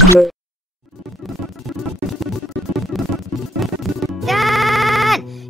Dan!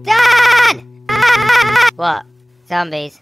Dan! Ah! What? Zombies.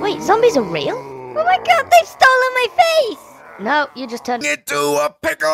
Wait, zombies are real? Oh my god, they've stolen my face! No, you just turned. Into a pickle!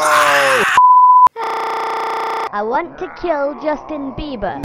I want to kill Justin Bieber.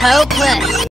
Hopeless.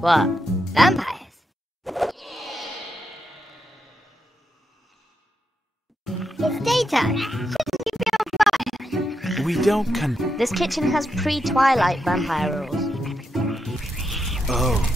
What? vampires. It's daytime. We don't con- This kitchen has pre-Twilight vampire rules. Oh.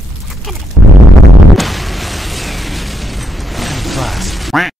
Class.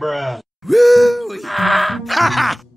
Bruh. Woo! Ha ha